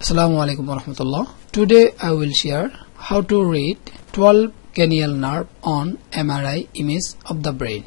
Assalamu alaikum warahmatullah. Today I will share how to read 12 cranial nerve on MRI image of the brain.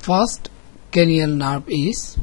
First cranial nerve is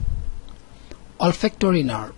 olfactory nerve.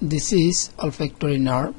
This is olfactory nerve,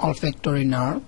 olfactory nerve,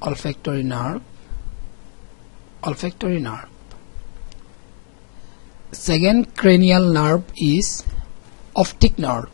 olfactory nerve, olfactory nerve. Second cranial nerve is optic nerve.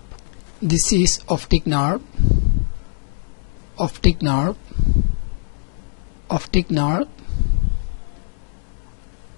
This is optic nerve, optic nerve, optic nerve,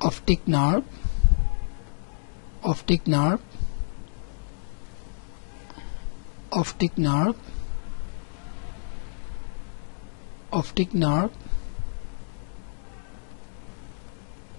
optic nerve, optic nerve, optic nerve, optic nerve,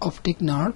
optic nerve,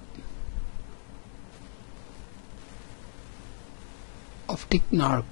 optic nerve.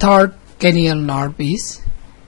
Third cranial nerve is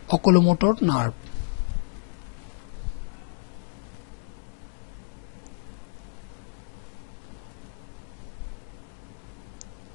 oculomotor nerve.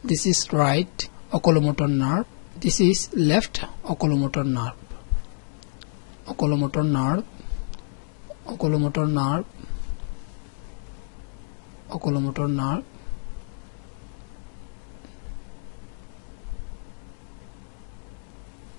This is right oculomotor nerve. This is left oculomotor nerve. Oculomotor nerve, oculomotor nerve, oculomotor nerve.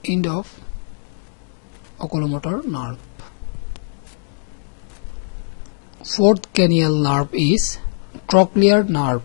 End of oculomotor nerve. Fourth cranial nerve is trochlear nerve.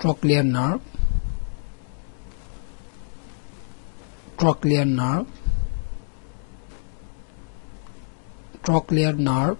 trochlear nerve trochlear nerve trochlear nerve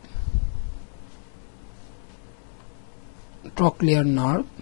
trochlear nerve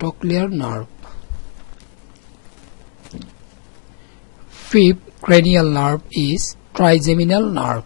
trochlear nerve. Fifth cranial nerve is trigeminal nerve.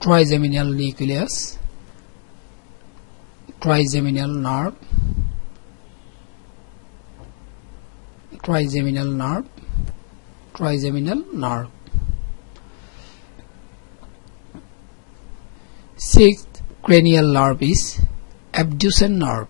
Trigeminal nucleus. Trigeminal nerve. Trigeminal nerve. Trigeminal nerve. Sixth cranial nerve is abducens nerve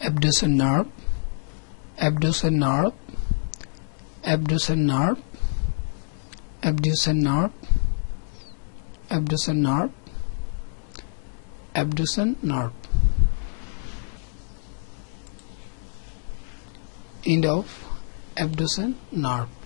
abducens nerve abducens nerve abducens nerve abducens nerve abducens nerve abducens nerve end of abducens nerve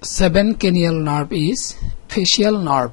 seven cranial nerve is facial nerve.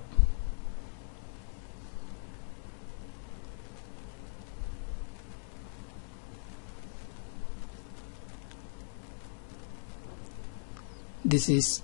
This is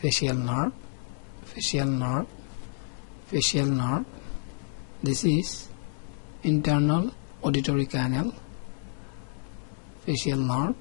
facial nerve facial nerve facial nerve. This is internal auditory canal facial nerve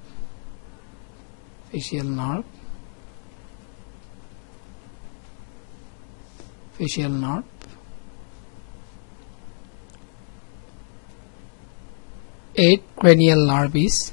facial nerve facial nerve eight cranial nerve is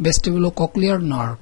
vestibulocochlear nerve.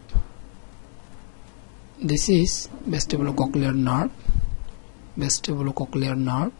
This is vestibulocochlear nerve vestibulocochlear nerve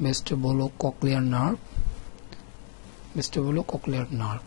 vestibulocochlear nerve vestibulocochlear nerve.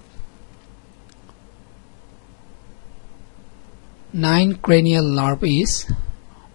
Nine cranial nerve is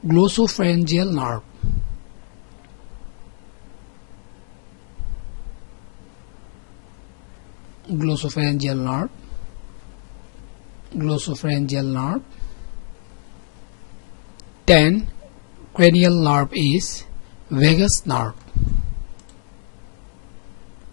glossopharyngeal nerve glossopharyngeal nerve. Glossopharyngeal nerve. 10 cranial nerve is vagus nerve.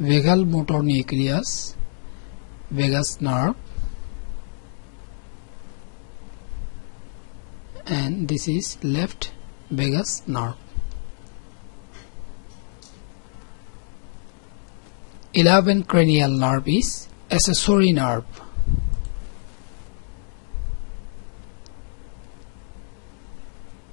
Vagal motor nucleus vagus nerve. And this is left vagus nerve 11 cranial nerve is accessory nerve.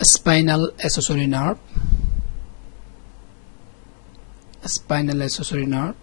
Spinal accessory nerve. Spinal accessory nerve.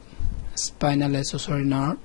Spinal accessory nerve.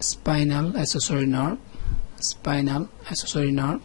Spinal accessory nerve. Spinal accessory nerve.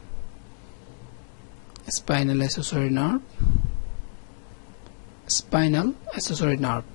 Spinal accessory nerve. Spinal accessory nerve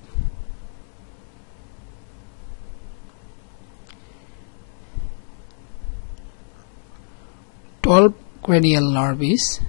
Twelve cranial nerve is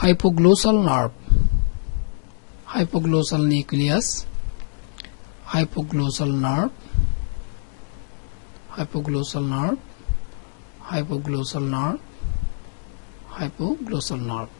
hypoglossal nerve hypoglossal nucleus hypoglossal nerve hypoglossal nerve hypoglossal nerve hypoglossal nerve.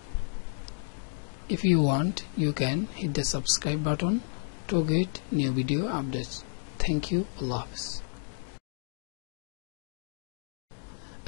If you want you can hit the subscribe button to get new video updates. Thank you. Allah hafiz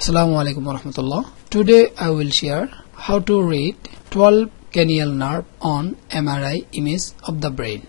assalamu alaikum warahmatullah today i will share how to read 12 cranial nerve on MRI image of the brain.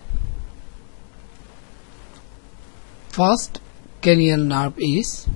First cranial nerve is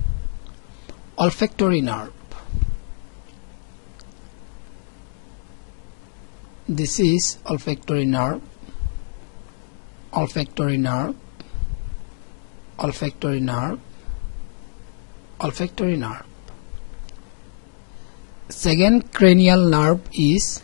olfactory nerve. This is olfactory nerve, olfactory nerve, olfactory nerve, olfactory nerve. Second cranial nerve is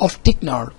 optic nerve.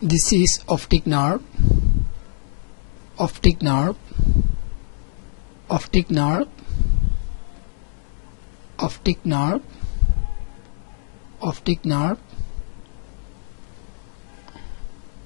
This is optic nerve optic nerve optic nerve optic nerve optic nerve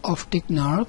optic nerve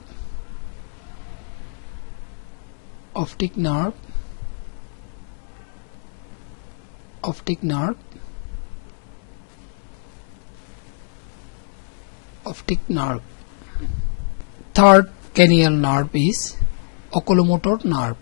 optic nerve optic nerve optic nerve. Third cranial nerve is oculomotor nerve.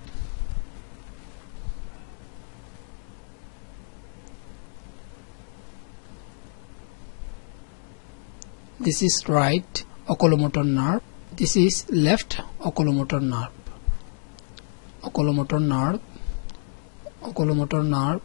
This is right oculomotor nerve. This is left oculomotor nerve. Oculomotor nerve. Oculomotor nerve.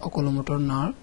Oculomotor nerve.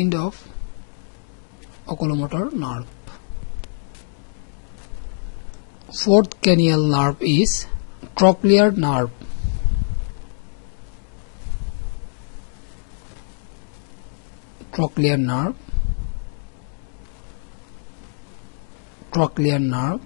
End of oculomotor nerve. Fourth cranial nerve is trochlear nerve. Trochlear nerve. Trochlear nerve.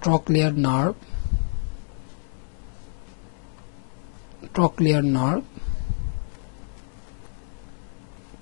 Trochlear nerve. Trochlear nerve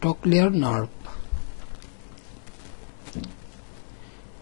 trochlear nerve.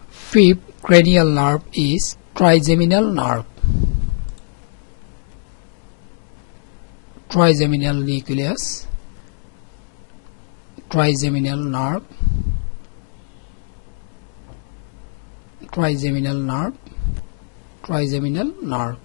Fifth cranial nerve is trigeminal nerve. Trigeminal nucleus, trigeminal nerve, trigeminal nerve, trigeminal nerve.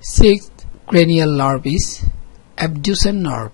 Sixth cranial nerve is abducens nerve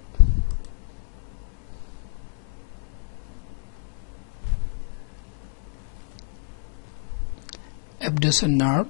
abducens nerve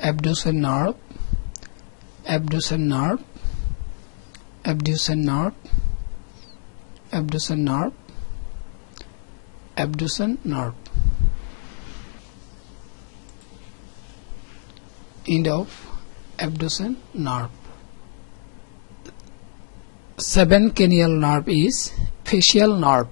abducens nerve abducens nerve abducens nerve abducens nerve abducens nerve end of abducens nerve seven cranial nerve is facial nerve.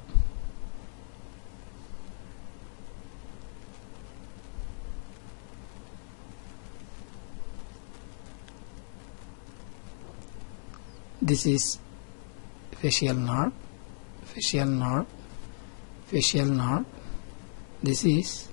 This is facial nerve, facial nerve, facial nerve. This is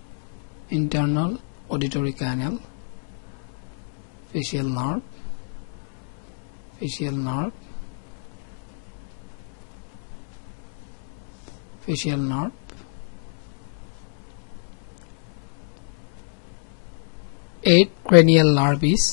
internal auditory canal, facial nerve, facial nerve, facial nerve eight cranial nerve is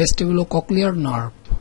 vestibulocochlear nerve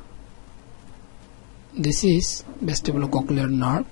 this is vestibulocochlear nerve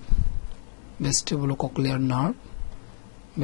vestibulocochlear nerve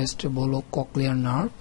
vestibulocochlear nerve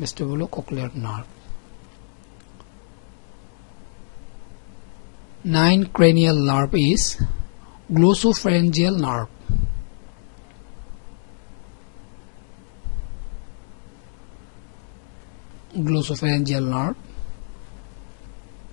vestibulocochlear nerve. 9 cranial nerve is glossopharyngeal nerve. Glossopharyngeal nerve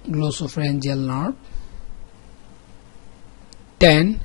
glossopharyngeal nerve. 10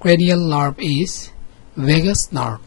cranial nerve is vagus nerve.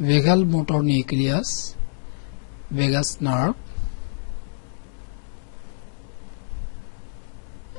Vagal motor nucleus vagus nerve.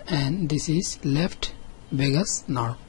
And this is left vagus nerve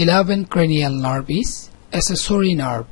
11 cranial nerve is accessory nerve.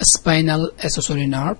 Spinal accessory nerve.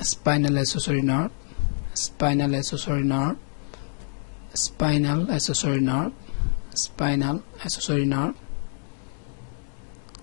Spinal accessory nerve. Spinal accessory nerve. Spinal accessory nerve. Spinal accessory nerve.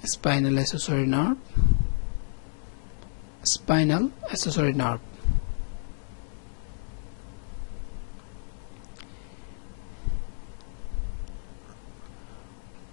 Spinal accessory nerve. Spinal accessory nerve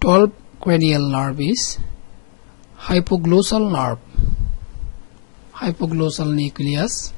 Twelve cranial nerve is hypoglossal nerve. Hypoglossal nucleus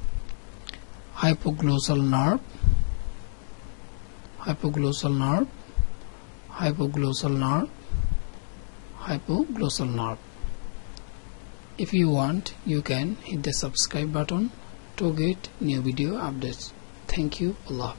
hypoglossal nerve hypoglossal nerve hypoglossal nerve hypoglossal nerve. If you want you can hit the subscribe button to get new video updates. Thank you. Allah